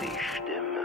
die Stimme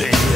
something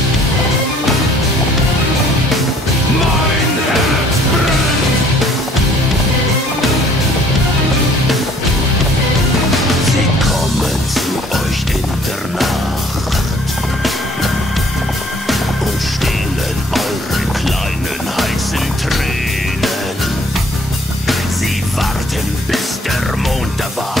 Divine.